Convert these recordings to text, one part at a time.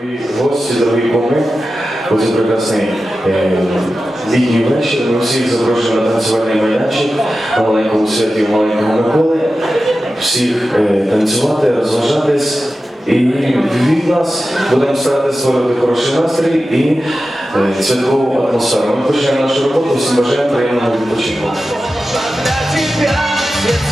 Дорогі гості, дорогі куми, у цей прекрасний е, літній вечір ми всіх запрошуємо на танцювальний майданчик на маленькому святі у маленького Миколи. Всіх е, танцювати, розважатись. І від нас будемо старатися створити хороший настрій і е, святкову атмосферу. Ми почнемо нашу роботу, всім бажаємо приємного відпочинку.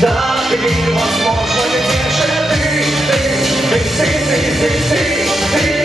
Так Take it, take it, take it, it, it.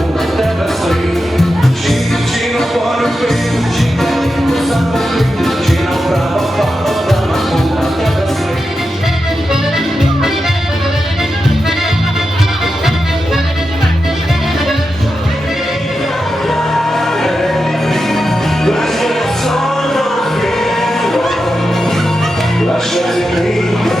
Let's let it.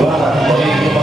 ご覧のとおり。